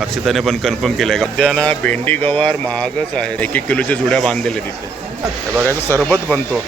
अक्षताने पण कन्फर्म केलंय. सध्याना भेंडी गवार महागच आहे एक एक किलोच्या जुड्या बांधलेल्या तिथे हे बघायचं सरबत बनतो.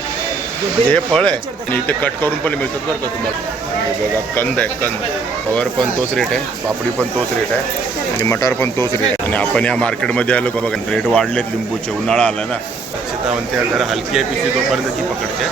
हे फळ आहे. आणि इथे कट करून पण मिळतात बरं का तुम्हाला. बघा कंद आहे कंद. पवार पण तोच रेट आहे. पापडी पण तोच रेट आहे. आणि मटार पण तोच रेट आहे. आणि आपण या मार्केटमध्ये आलो का बघा रेट वाढलेत लिंबूचे. उन्हाळा आला ना. अक्षता म्हणते जरा हलकी आहे पिशवी तोपर्यंत ती पकडते.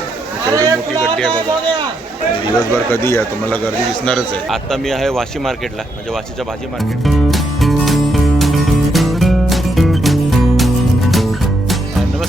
तेवढी मोठी गड्डी आहे बघा. दिवसभर कधी या? तुम्हाला गर्दी दिसणारच आहे. आता मी आहे वाशी मार्केटला म्हणजे वाशीच्या भाजी मार्केट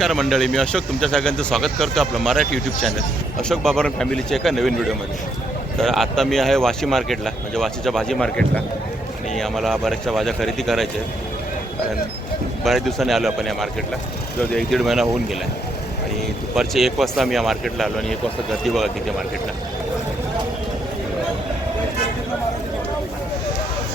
नमस्कार मंडळी मी अशोक तुमच्या सगळ्यांचं स्वागत करतो आपलं मराठी यूट्यूब चॅनल अशोक बाबाराव फॅमिलीच्या एका नवीन व्हिडिओमध्ये तर आत्ता मी आहे वाशी मार्केटला म्हणजे वाशीच्या भाजी मार्केटला आणि आम्हाला बऱ्याचशा भाज्या खरेदी करायच्या आहेत. कारण बऱ्याच दिवसांनी आलो आपण या मार्केटला जवळ एक दीड महिना होऊन गेला आहे आणि दुपारचे एक वाजता मी या मार्केटला आलो आणि एक वाजता गर्दी बघा तिथे मार्केटला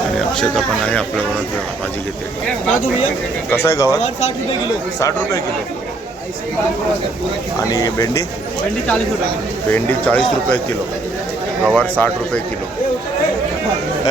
आणि अक्षता पण आहे आपल्याबरोबर भाजी घेते. कसं आहे गावात साठ रुपये किलो. साठ रुपये किलो. आणि भेंडी? भेंडी चालीस रुपये. भेंडी चाळीस रुपये किलो. गवार साठ रुपये किलो.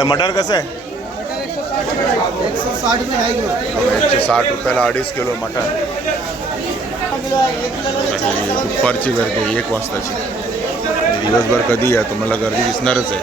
मटार कसं आहे? एकशे साठ रुपयाला अडीच किलो मटार. आणि दुपारची गर्दी एक वाजताची. दिवसभर कधी या तुम्हाला गर्दी दिसणारच आहे.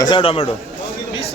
कसं आहे टोमॅटो?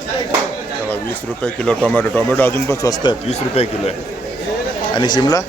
बघा वीस रुपये किलो टोमॅटो. टोमॅटो अजून पण स्वस्त आहेत वीस रुपये किलो आहे. आणि शिमला?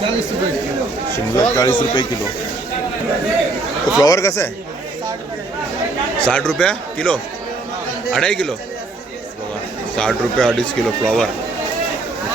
चालीस रुपये किलो शिमला चाळीस रुपये किलो. फ्लॉवर कसं आहे? साठ रुपया किलो? अडाई किलो? बघा साठ रुपये अडीच किलो फ्लॉवर.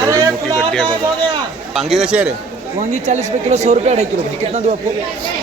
मोठी गड्डी आहे बघा. वांगी कशी आहे रे? वांगी चालीस रुपये किलो सौ रुपये ढाई किलो. कितना दो आपको?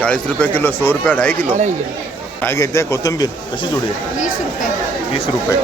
चाळीस रुपये किलो सौ रुपये अढाई किलो. अढ़ाई किलो. काय घेते कोथिंबीर. कशी जोडी आहे? वीस रुपये. वीस रुपये.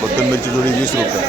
कोथिंबीरची जोडी वीस रुपये.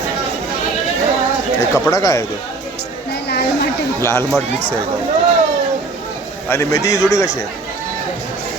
हे कपडा काय आहे तो? लाल माठ मिक्स आहे का? आणि मेथीची जोडी कशी आहे?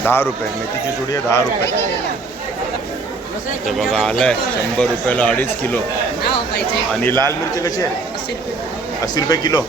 दहा रुपये. मेथीची जोडी आहे दहा रुपये. ते बघा आलाय. शंभर रुपयाला अडीच किलो. आणि लाल मिरची कशी आहे? अस्सी रुपये. किलो.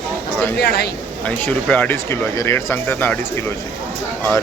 ऐंशी रुपये अडीच किलो आहे. रेट सांगतात ना अडीच किलोची.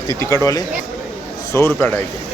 ती तिखटवाली? सौ रुपये अढाई किलो.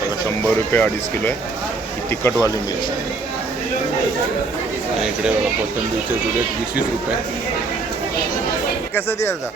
बघा शंभर रुपये अडीच किलो आहे. तिखटवाली मिरची. आणि इकडे बघा कोथिंबीरचे जुडे वीस वीस रुपये. कैसे दिया था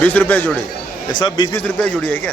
बीस रुपये जोड़ी. ये सब बीस बीस रुपये जोड़ी है क्या?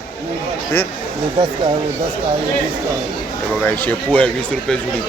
फिर? वो दस का है वो दस का है बीस का है हे बघा हे शेपू आहे वीस रुपये जुडी.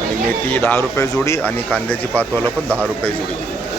आणि मेथी दहा रुपये जोडी आणि कांद्याची पातवाला पण दहा रुपये जोडी.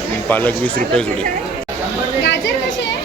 आणि पालक वीस रुपये जोडी. गाजर कसे आहे?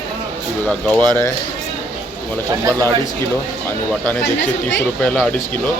ही बघा गवार आहे. तुम्हाला शंभरला अडीच किलो आणि वाटाणे एकशे तीस रुपयाला अडीच किलो.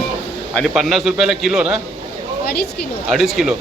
आणि पन्नास रुपयाला किलो ना? अडीच किलो. अडीच किलो.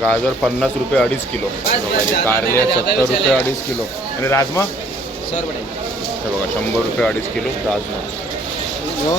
गाजर पन्नास रुपये अडीच किलो. आणि कारले सत्तर रुपये अडीच किलो. आणि राजमा? हे बघा शंभर रुपये अडीच किलो राजमा.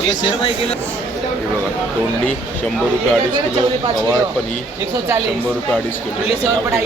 हे बघा तोंडी शंभर रुपये अडीच किलो गवार ही चालीस शंभर रुपये अडीच किलो. शंभर रुपये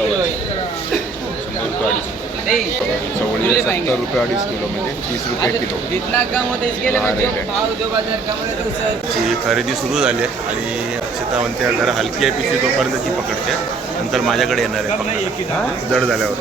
अडीच किलो. चवळी सत्तर रुपये अडीच किलो म्हणजे तीस रुपये किलो. जितना कम होता इसके लिए मैं जो रेट। भाव दो बाजार कम होता तो सर ची खरेदी सुरू झाली आहे आणि अक्षता म्हणते जरा हलकी आहे पिशवी तोपर्यंत ती पकडते. नंतर माझ्याकडे येणार आहे जड झाल्यावर.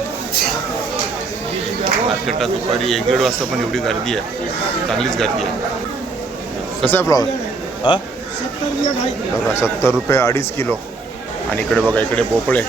मार्केटात दुपारी एक दीड वाजता पण एवढी गर्दी आहे. चांगलीच गर्दी आहे. कसं आहे फ्लॉवर? हां? बघा सत्तर रुपये अडीच किलो. आणि इकडे बघा इकडे भोपळे.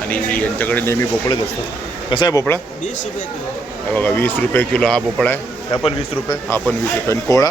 आणि यांच्याकडे नेहमी भोपळेच असतात. कसं आहे भोपळा? बीस रुपये किलो. हे बघा वीस रुपये किलो हा भोपळा आहे. ह्या पण वीस रुपये हा पण वीस रुपये. आणि कोळा?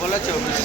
बोला चौबीस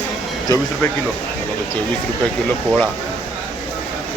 चोवीस रुपये किलो. हे बघा चोवीस रुपये किलो पोळा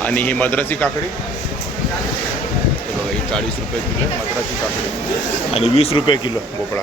आणि ही मद्रासी काकडी? हे बघा ही चाळीस रुपये किलो आहे, मद्रासी काकडी. आणि वीस रुपये किलो भोपळा.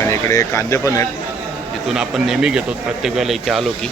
आणि इकडे कांदे पण आहेत. जिथून आपण नेहमी घेतो प्रत्येक वेळेला इथे आलो की.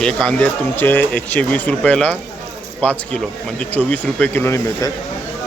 हे कांदे तुमचे एकशे वीस रुपयाला पाच किलो म्हणजे चोवीस रुपये किलोने मिळतात.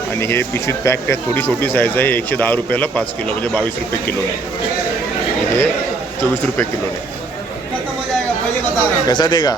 आणि हे पिशवीत पॅक आहे थोडी छोटी साईज आहे एकशे दहा रुपयाला पाच किलो म्हणजे बावीस रुपये किलोने. आणि हे चोवीस रुपये किलोने. कसा हो देगा?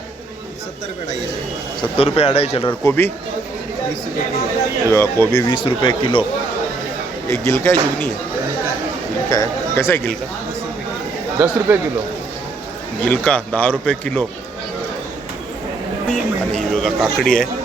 सत्तर रुपये सत्तर रुपये अढ़ाई चल कोबी वीस रुपये किलो. एक गिलका आहे जुगनी. गिलका आहे. कसा आहे गिलका? दस रुपये किलो. गिलका दहा रुपये किलो. आणि ही बघा काकडी आहे.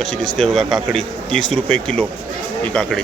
कशी दिसते बघा काकडी. तीस रुपये किलो ही काकडी.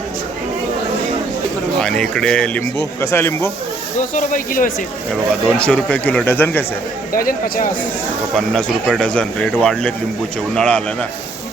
आणि इकडे लिंबू. कसा आहे लिंबू? दो सौ रुपये किलो है हे बघा दोनशे रुपये किलो. डझन कसे आहे डजन पचास. बघा, पन्नास रुपये डझन. रेट वाढलेत लिंबूचे. उन्हाळा आला ना.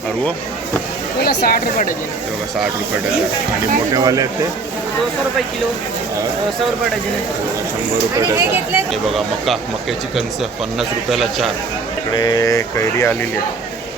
अरे वो बोला साठ रुपये डजन हे बघा साठ रुपये डझन. आणि मोठेवाले आहेत ते? दो सौ रुपये किलो. सौ रुपये है शंभर रुपये डझन. हे बघा मका मक्याची कणस. पन्नास रुपयाला चार. इकडे कैरी आलेली आहे.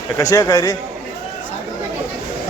हे कशी आहे कैरी?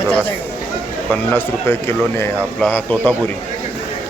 बघा. पन्नास रुपये किलोने आहे आपला हा तोतापुरी.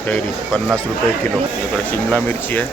कैरी पन्नास रुपये किलो. इकडे शिमला मिरची आहे.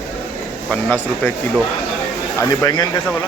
पन्नास रुपये किलो. आणि बैंगन कसं बोला?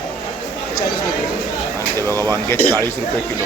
आणि ते बघा वांगे चाळीस रुपये किलो.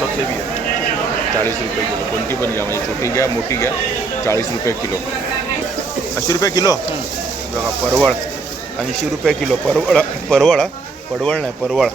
सबसे बी आहे. चाळीस रुपये किलो. कोणती पण घ्या म्हणजे छोटी घ्या मोठी घ्या चाळीस रुपये किलो. ऐंशी रुपये किलो? बघा परवळ. ऐंशी रुपये किलो. परवळ परवळ? पडवळ नाही परवळ.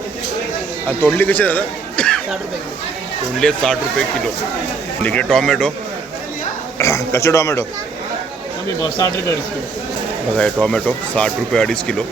आणि तोंडली कशी आहे दादा? तोंडली साठ रुपये किलो. इकडे टॉमॅटो। कसे टॉमॅटो? साठ रुपये बघा हे टॉमॅटो साठ रुपये अडीच किलो.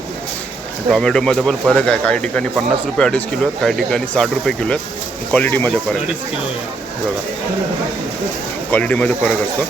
टॉमॅटोमध्ये पण फरक आहे. काही ठिकाणी पन्नास रुपये अडीच किलो आहेत काही ठिकाणी साठ रुपये किलो आहेत. क्वालिटीमध्ये फरक आहे. किलो है बघा. क्वालिटीमध्ये फरक असतो.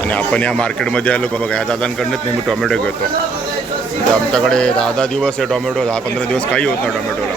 आणि आपण या मार्केटमध्ये आलो का बघा या दादांकडनंच नेहमी टोमॅटो घेतो. म्हणजे आमच्याकडे दहा दहा दिवस आहे टोमॅटो दहा पंधरा दिवस काही होत नाही टोमॅटोला.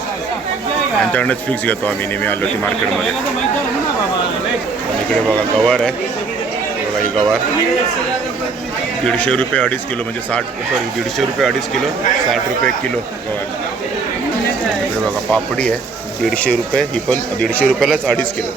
यांच्याकडनंच फिक्स घेतो आम्ही नेहमी आलो ती मार्केटमध्ये इकडे बघा गवार आहे. बघा ही गवार. दीडशे रुपये अडीच किलो म्हणजे साठ सॉरी दीडशे रुपये अडीच किलो साठ रुपये किलो गवार. इकडे बघा पापडी आहे दीडशे रुपये ही पण दीडशे रुपयालाच अडीच किलो.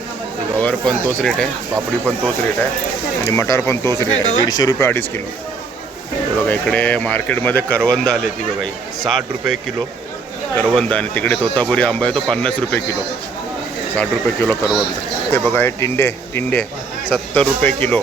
गवार पण तोच रेट आहे पापडी पण तोच रेट आहे आणि मटार पण तोच रेट आहे दीडशे रुपये अडीच किलो. बघा इकडे मार्केटमध्ये करवंद आले ती बघा ही. साठ रुपये किलो. करवंद आणि तिकडे तोतापुरी आंबा आहे तो पन्नास रुपये किलो. साठ रुपये किलो करवंद. ते बघा हे टिंडे टिंडे. सत्तर रुपये किलो.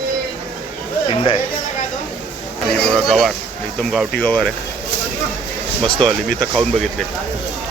टिंडा आहे. आणि हे बघा गवार. एकदम गावठी गवार आहे. मस्त आली. मी तर खाऊन बघितले.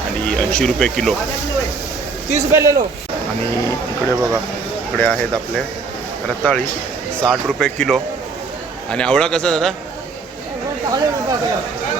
आणि ऐंशी रुपये किलो. तीस रुपये ले लो आणि इकडे बघा इकडे आहेत आपले रताळी. साठ रुपये किलो. आणि आवळा कसा दादा?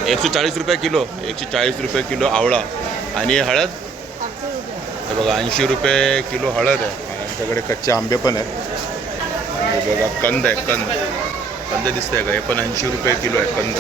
एकशे चाळीस रुपये किलो एकशे चाळीस रुपये किलो आवळा आणि हळद. हे बघा ऐंशी रुपये किलो हळद आहे. आमच्याकडे कच्चे आंबे पण आहेत. आणि हे बघा कंद आहे कंद. कंद दिसतंय का? हे पण ऐंशी रुपये किलो आहे कंद.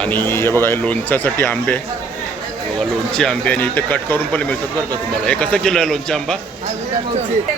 आणि हे बघा हे लोणच्यासाठी आंबे. बघा लोणचे आंबे आणि इथे कट करून पण मिळतात बरं का तुम्हाला. हे कसं किलो आहे लोणचे आंबा?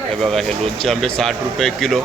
हे बघा हे लोणचे आंबे साठ रुपये किलो.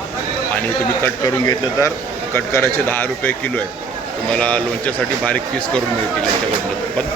आणि तुम्ही कट करून घेतलं तर कट करायचे दहा रुपये किलो आहे. तुम्हाला लोणच्यासाठी बारीक पीस करून मिळतील यांच्याकडनं पण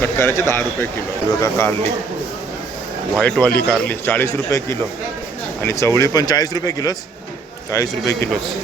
कट करायचे दहा रुपये किलो. हे बघा कारली. व्हाईटवाली कारली चाळीस रुपये किलो. आणि चवळी पण चाळीस रुपये किलोच. चाळीस रुपये किलोच.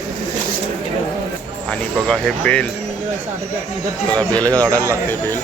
आणि बघा हे बेल. बघा बेलाच्या झाडाला लागते बेल.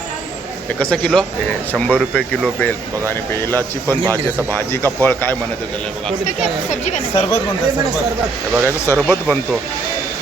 हे कसं किलो? हे शंभर रुपये किलो बेल. बघा आणि बेलाची पण भाजी आता भाजी का फळ काय म्हणायचं त्याला बघा. सरबत बनता है सरबत. हे बघा याचं सरबत बनतो.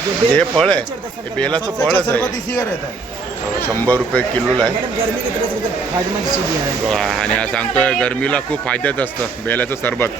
हे फळ आहे. हे बेलाचं फळच सरबत आहे. है शंभर रुपये किलोला आहे. है आणि हा सांगतोय गरमीला खूप फायद्यात असतं बेलाचं सरबत.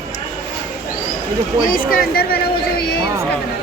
ये इसका अंदर वाला वो जो ये उसका बना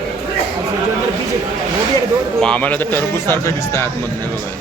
जो अंदर बीज वो भी एक दो मग आम्हाला तर टरबूज सारखं दिसतं आतमधून हे बघा.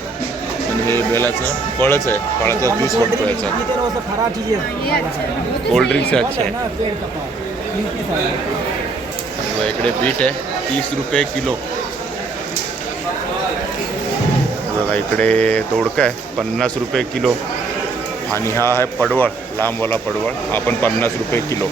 पण हे बेलाचं फळच आहे फळाचा ज्यूस बनतो याचा. कोल्ड ड्रिंक्स अच्छे आहे। आणि इकडे बीट आहे. तीस रुपये किलो. बघा इकडे दोडका आहे पन्नास रुपये किलो. आणि हा आहे पडवळ लांबवाला पडवळ. हा पण पन्नास रुपये किलो.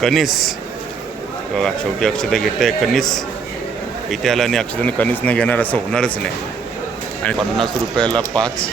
कणीस. बघा शेवटी अक्षता घेते आहे कणीस. इथे आला आणि अक्षताने कनिस नाही घेणार असं होणारच नाही. आणि पन्नास रुपयाला पाच.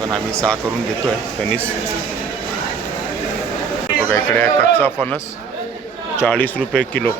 पण आम्ही सहा करून घेतो आहे कनिस बघा इकडे आहे कच्चा फणस. चाळीस रुपये किलो.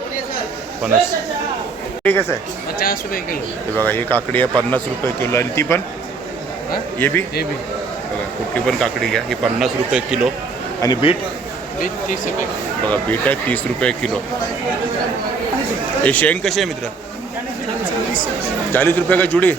फणस ठीक आहे? पचास रुपये किलो. हे बघा ही काकडी आहे पन्नास रुपये किलो. आणि ती पण? हा? ये बी? ये भी बघा कुठली पण काकडी घ्या. ही पन्नास रुपये किलो. आणि बीट? बीस तीस रुपये. बघा बीट आहे तीस रुपये किलो. हे शेंग कशी आहे मित्र? चाळीस रुपये का जुडी?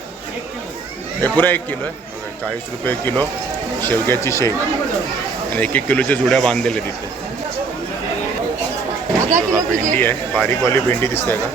हे पुरा एक किलो आहे. बघा चाळीस रुपये किलो शेवग्याची शेंग. आणि एक एक किलोच्या जुड्या बांधलेल्या तिथे. बघा भेंडी आहे. बारीकवाली भेंडी दिसते का?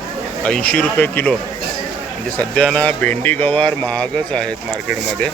ऐंशी रुपये किलो. म्हणजे सध्या ना भेंडी गवार महागच आहेत मार्केटमध्ये.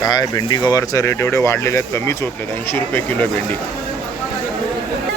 काय भेंडी गवारचा रेट एवढे वाढलेले आहेत कमीच होत नाहीत. ऐंशी रुपये किलो आहे भेंडी.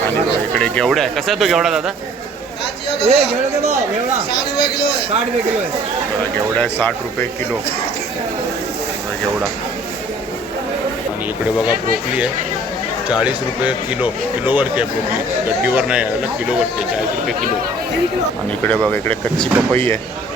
आणि इकडे गेवडा आहे. कसा आहे तो गेवडा दादा? घेवड़ा आहे. साठ रुपये किलो. घेवडा. आणि इकडे बघा ब्रोकली आहे. चाळीस रुपये किलो किलोवरती आहे पोपी गड्डीवर नाही आहे किलोवरती आहे चाळीस रुपये किलो. आणि इकडे बघा इकडे कच्ची पपई आहे.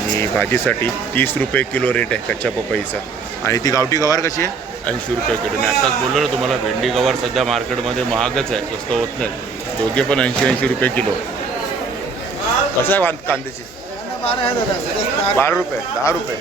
आणि भाजीसाठी तीस रुपये किलो रेट आहे कच्च्या पपईचा. आणि ती गावठी गवार कशी आहे? ऐंशी रुपये किलो. मी आत्ताच बोललो ना तुम्हाला भेंडी गवार सध्या मार्केटमध्ये महागच आहे स्वस्त होत नाही. दोघे पण ऐंशी ऐंशी रुपये किलो. कसं आहे कांद्याची? बारा रुपये दहा रुपये.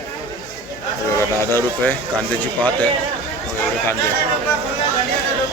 दहा दहा रुपये कांद्याची पात आहे. एवढे कांदे.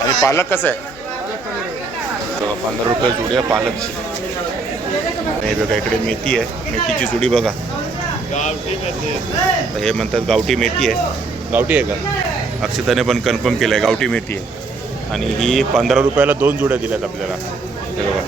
आणि पालक कसं आहे? पंधरा रुपये जुडी आहे पालकची. आणि हे बघा इकडे मेथी आहे. मेथीची जुडी बघा. हे म्हणतात गावठी मेथी आहे. गावठी आहे का? अक्षताने पण कन्फर्म केलं आहे गावठी मेथी आहे. आणि ही पंधरा रुपयाला दोन जुड्या दिल्यात आपल्याला. हे बघा.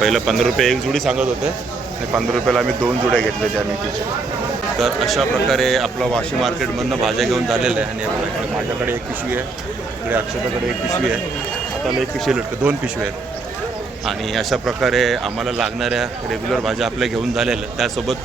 पहिलं पंधरा रुपये एक जुडी सांगत होते. आणि पंधरा रुपयाला आम्ही दोन जुड्या घेतल्या त्या मेथीच्या. तर अशा प्रकारे आपलं वाशी मार्केटमधनं भाज्या घेऊन झालेलं आहे. आणि आपल्याकडे इकडे माझ्याकडे एक पिशवी आहे. इकडे अक्षताकडे एक पिशवी आहे. हाताला एक पिशवी लटकं दोन पिशवी आहेत. आणि अशा प्रकारे आम्हाला लागणाऱ्या रेग्युलर भाज्या आपल्या घेऊन झालेल्या आहेत. त्यासोबत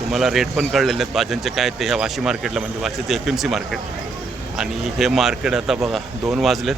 तुम्हाला रेट पण कळलेले आहेत. भाज्यांचे काय ते ह्या वाशी मार्केटला म्हणजे वाशीचं एफ एम सी मार्केट आणि हे मार्केट आता बघा दोन वाजलेत.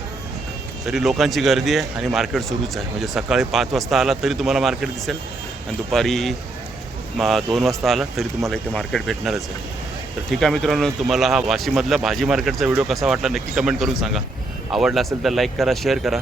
तरी लोकांची गर्दी आहे आणि मार्केट सुरूच आहे. म्हणजे सकाळी पाच वाजता आला तरी तुम्हाला मार्केट दिसेल. आणि दुपारी मग दोन वाजता आला तरी तुम्हाला इथे मार्केट भेटणारच आहे. तर ठीक आहे मित्रांनो तुम्हाला हा वाशीमधला भाजी मार्केटचा व्हिडिओ कसा वाटला नक्की कमेंट करून सांगा. आवडला असेल तर लाईक करा शेअर करा.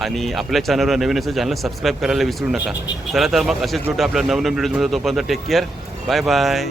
आणि आपल्या चॅनलवर नवीन असेल चॅनल सबस्क्राईब करायला विसरू नका. चला तर मग असेच भेटू आपल्या नवनवीन व्हिडिओमध्ये तोपर्यंत टेक केअर बाय बाय